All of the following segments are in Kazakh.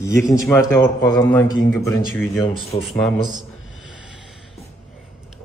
екінші мәрте ауырып қалғаннан кейінгі бірінші видеомызды ұсынамыз.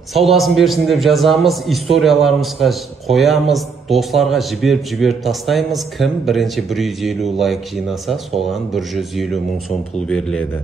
Саудасын берсін деп жазамыз историяларымызға қоямыз достарға жіберіп жіберіп тастаймыз. Кім бірінші 150 лайк жинаса соған 150 мың сом пұл беріледі.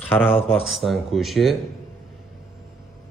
Қарақалпақстан көше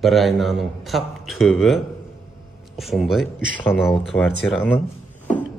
бір айнаның тап түбі сондай үш қаналы квартираның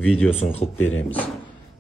видеосын қылып береміз.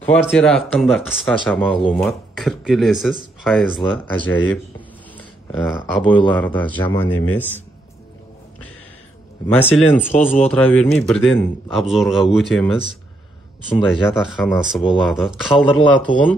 Квартира хақында қысқаша мағлұмат кіріп келесіз пайызлы әжайып ә, обойлары да жаман емес мәселен созып отыра бермей бірден обзорға өтеміз сондай жатақханасы болады қалдырылатұғын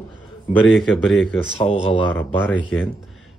бір екі бір екі сауғалары бар екен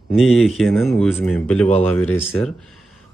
не екенін өзімен біліп ала бересіздер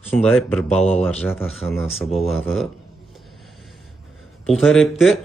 сондай бір балалар жатақханасы болады бұл тәрепте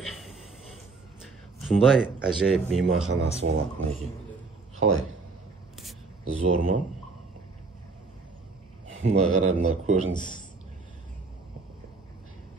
сондай әжайып мейманханасы болатын екен. Қалай? Зор ма? Мына қара мына көрініс.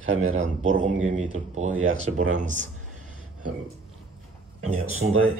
Камераны бұрғым келмей тұрыпты ғой яқшы бұрамыз. Сондай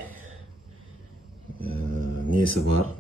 ә, несі бар?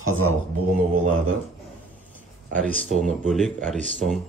Тазалық буыны болады. Аристоны бөлек аристон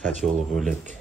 котелы бөлек.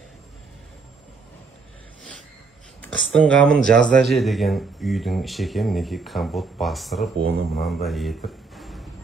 Қыстың қамын жазда же деген үйдің іші екен мінекей компот бастырып оны мынандай етіп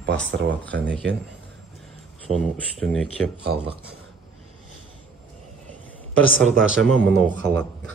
бастырып жатқан екен. Соның үстіне кеп қалдық. Бір сырды ашама мынау қалады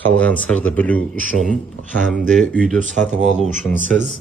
қалған сырды білу үшін һәмде үйді сатып алу үшін сіз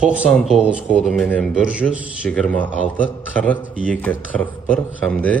99 кодыменен 126 42 41 һәмде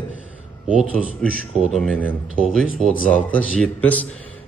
33 кодыменен 936 70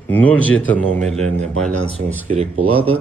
07 номерлеріне байланысыңыз керек болады.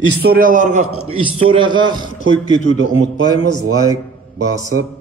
Историяларға историяға қойып кетуді ұмытпаймыз. Лайк басып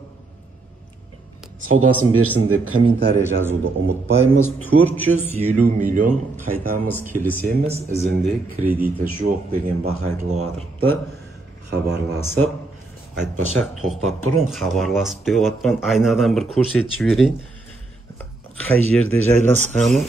саудасын берсін деп комментарий жазуды ұмытпаймыз. 450 миллион қайтамыз келісеміз. Ізінде кредиті жоқ деген бақы айтылып жатырыпты хабарласып айтпашақ тоқтап тұрың хабарласып деп айнадан бір көрсетіп жіберейін қай жерде жайласқанын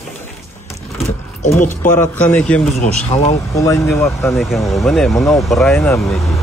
ұмытып бара жатқан екенбіз ғой шалалық болайын деп жатқан екен ғой міне мынау бір айна мінекей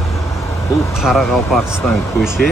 бұл қарақалпақстан көше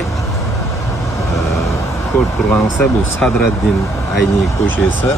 көріп тұрғаныңыздай бұл садраддин айни көшесі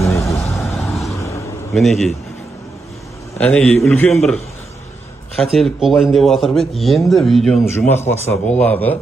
мінекей мінекей әнекей үлкен бір қателік болайын деп жатыр еді. Енді видеоны жұмақласа болады.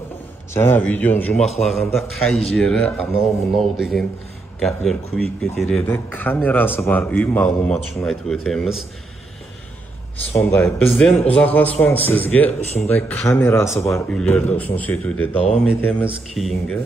Жаңа видеоны жұмақлағанда қай жері анау мынау деген гәплер көбейіп кетер еді камерасы бар үй мағлұмат үшін айтып өтеміз сондай бізден ұзақласпаңыз сізге осындай камерасы бар үйлерді ұсыныс етуде давам етеміз кейінгі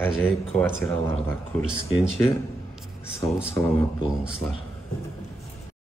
әжайып квартираларда көріскенше сау саламат болыңыздар